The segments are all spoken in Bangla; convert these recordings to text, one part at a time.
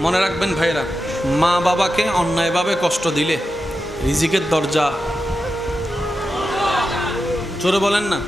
মনে রাখবেন ভাইরা মা বাবাকে অন্যায়ভাবে কষ্ট দিলে রিজিকের দরজা জোরে বলেন না।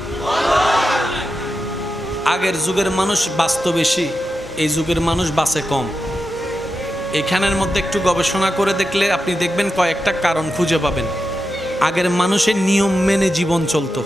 আগের যুগের মানুষ বাঁচত বেশি, এই যুগের মানুষ বাঁচে কম। এখানের মধ্যে একটু গবেষণা করে দেখলে আপনি দেখবেন কয়েকটা কারণ খুঁজে পাবেন। আগের মানুষের নিয়ম মেনে জীবন চলতো।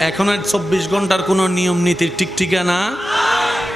এখন আর চব্বিশ ঘণ্টার কোনো নিয়ম নীতির টিকটিকা না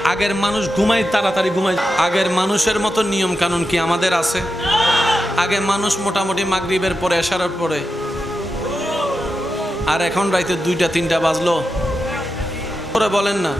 আগের মানুষ ঘুমায়, তাড়াতাড়ি ঘুমায়। আগের মানুষের মতো নিয়ম কানুন কি আমাদের আছে? আগে মানুষ মোটামুটি মাগরিবের পরে এসারার পরে। আর এখন রাইতে দুইটা, তিনটা বাজলো। করে বলেন না।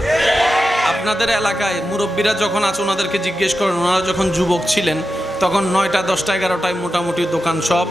আপনাদের এলাকায় মুরব্বীরা যখন আছে, ওনাদেরকে জিজ্ঞেস করেন, ওনারা যখন যুবক ছিলেন, তখন নয়টা, দশটা, এগারোটায় মোটামুটি দোকান সব।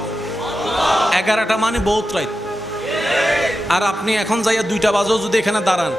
এগারোটা মানে বহুত রাইত আর আপনি এখন যাইয়া দুইটা বাজেও যদি এখানে দাঁড়ান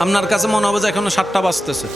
আপনার কাছে মনে হবে যে এখনও সাতটা বাজতেছে।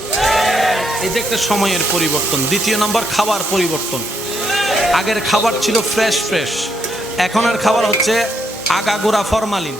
এই যে একটা সময়ের পরিবর্তন। দ্বিতীয় নম্বর খাবার পরিবর্তন। আগের খাবার ছিল ফ্রেশ ফ্রেশ এখনের খাবার হচ্ছে আগাগোড়া ফরমালিন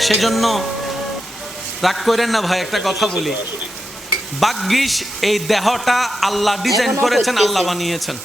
সেজন্য রাগ করেন না ভাই একটা কথা বলি। বাগ্যিস এই দেহটা আল্লাহ ডিজাইন করেছেন আল্লাহ বানিয়েছেন।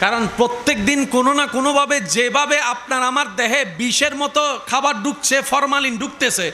কারণ প্রত্যেক দিন কোনো না কোনোভাবে যেভাবে আপনার আমার দেহে বিষের মতো খাবার ঢুকছে ফরমালিন ঢুকতেছে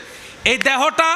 এই দেহটা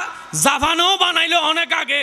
জাভানো বানাইলো অনেক আগে।